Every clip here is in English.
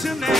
Chanel.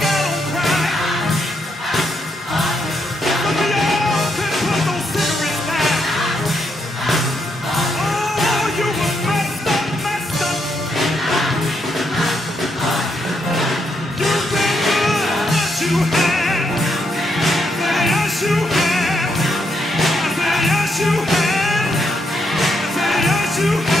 to